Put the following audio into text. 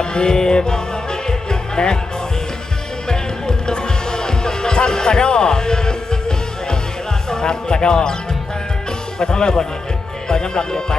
กับพี่นะทักกระดอทักกระดอไปทั้งเลยบนนี้ไปน้ำลังเดือดไป